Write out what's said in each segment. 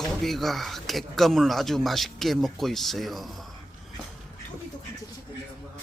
고비가 객감을 아주 맛있게 먹고 있어요.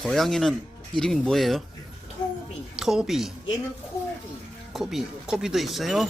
고양이는 이름이 뭐예요? 토비. 토비, 얘는 코비. 코비, 코비도 있어요?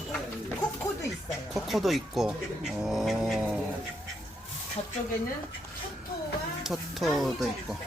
코코도 있어요. 코코도 있고, 어, 저쪽에는 토토와 토토도 있고.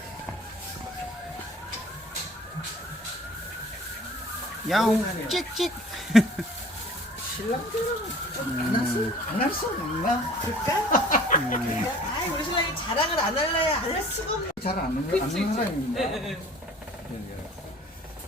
야옹, 찍찍. 안 할 수 없나? 그럴까? 아, 우리 신랑이 자랑을 안 할래 안할 수가 없네. 잘안 하는 안 하는 사람입니다.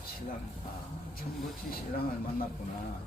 신랑 아 참 멋진 신랑을 만났구나.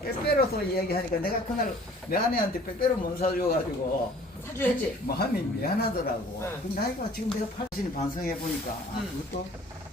빼빼로서 이야기하니까 내가 그날 내 아내한테 빼빼로 못 사줘가지고 사줘야지. 뭐 하면 미안하더라고. 응. 근데 나이가 지금 내가 80이 반성해 보니까 아, 응. 그것도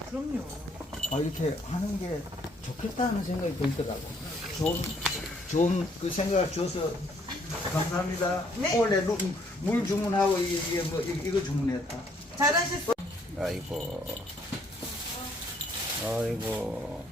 그럼요. 아, 이렇게 하는 게 좋겠다는 생각이 들더라고. 좋은, 좋은 그 생각을 줘서 감사합니다. 네. 원래 루- 물 주문하고 이게, 이게 뭐 이- 이거 주문했다. 잘하셨어. 아이고, 아이고.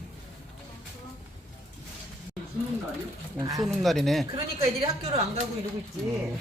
오늘 수능 날이네. 그러니까 애들이 학교를 안 가고 이러고 있지.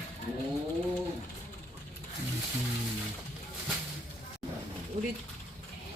우리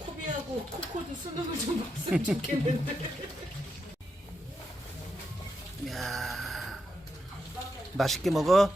코비하고 코코도 수능을 좀 봤으면 좋겠는데. 야 맛있게 먹어.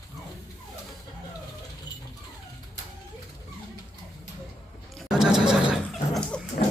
자자자자.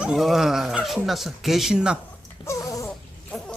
우와 신났어. 개 신나.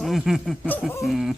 음.